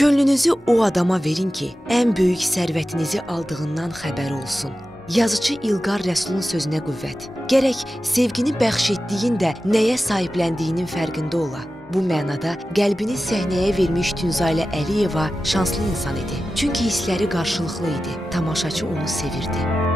Könlünüzü o adama verin ki, ən böyük sərvətinizi aldığından xəbəri olsun. Yazıcı İlqar Rəsulun sözünə qüvvət. Gərək sevgini bəxş etdiyin də nəyə sahibləndiyinin fərqində ola. Bu mənada qəlbini səhnəyə vermiş Tünzalə Əliyeva şanslı insan idi. Çünki hissləri qarşılıqlı idi. Tamaşaçı onu sevirdi.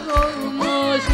Aşık olmuş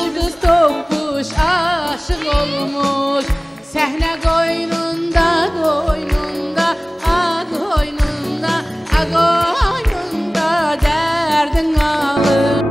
Ulduz topmuş aşık olmuş Səhne qoynunda qoynunda A qoynunda A qoynunda Dərdin alır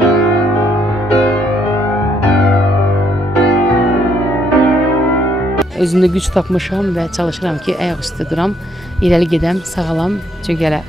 Özümdə güc tapmışam və çalışıram ki, ayaq üstə duram, irəli gedəm, sağalam. Çünki hələ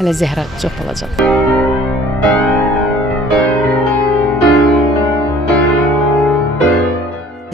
hələ zəhra çox olacaq.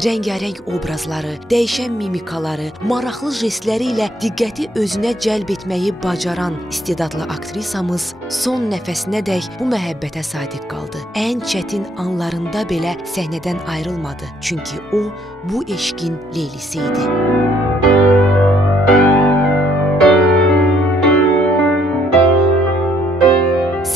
Rəngarəng obrazları, dəyişən mimikaları, maraqlı jestləri ilə diqqəti özünə cəlb etməyi bacaran istedadlı aktrisamız son nəfəsinədək bu məhəbbətə sadiq qaldı. Ən çətin anlarında belə səhnədən ayrılmadı, çünki o bu eşqin leylisi idi.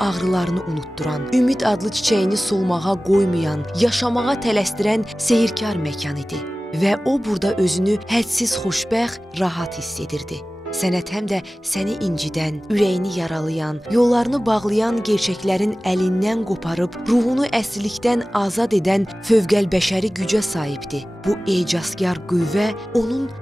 Ağrılarını unutduran, ümid adlı çiçəyini solmağa qoymayan, yaşamağa tələsdirən sehirkar məkan idi və o burada özünü hədsiz xoşbəxt, rahat hiss edirdi. Sənət həm də səni incidən, ürəyini yaralayan, yollarını bağlayan gerçəklərin əlindən qoparıb ruhunu əsirlikdən azad edən fövqəlbəşəri gücə sahibdir. Bu ecazkar qüvvə onun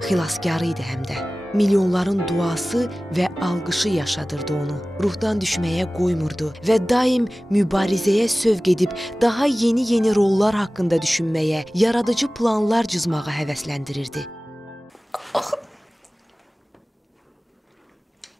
xilaskarı idi həm də. Milyonların duası və alqışı yaşadırdı onu. Ruhdan düşməyə qoymurdu və daim mübarizəyə sövq edib daha yeni-yeni rollar haqqında düşünməyə, yaradıcı planlar cızmağa həvəsləndirirdi.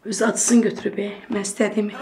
Öz acısını götürüb, e, mən istədiyimi.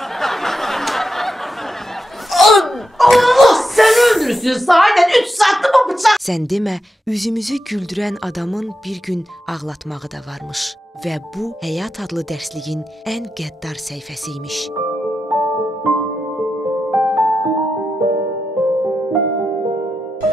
Allah səni öldürsün. Sahiden 3 saatdir bu bıçaq. Sən demə, üzümüzü güldürən adamın bir gün ağlatmağı da varmış və bu həyat adlı dərsliyin ən qəddar səhifəsi imiş.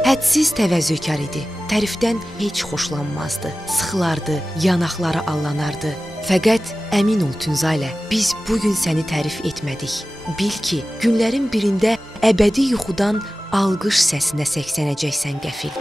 Hədsiz təvəzzökar idi. Tərifdən heç xoşlanmazdı. Sıxılardı, yanaqları allanardı. Fəqət əmin ol Tünzalə, biz bu gün səni tərif etmədik. Bil ki, günlərin birində əbədi yuxudan alqış səsinə səksənəcəksən qəfil.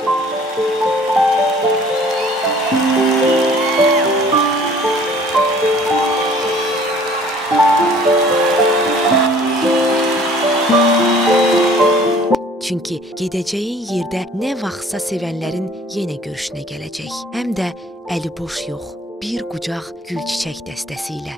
Çünki gedəcəyin yerdə nə vaxtsa sevənlərin yenə görüşünə gələcək. Həm də əli boş yox, bir qucaq gül çiçək dəstəsi ilə.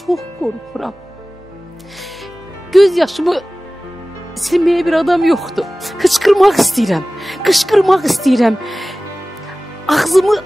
Çox qorxuram. Göz yaşımı silməyə bir adam yoxdur. Qışqırmaq istəyirəm. Qışqırmaq istəyirəm. Ağzımı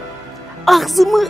ağzımı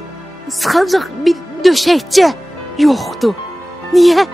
sıxacaq bir döşəkcə yoxdur. Niyə?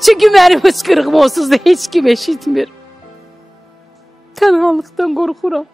Çünki mənim hıçqırığım onsuz da heç kim eşitmir. Tənhalıqdan qorxuram.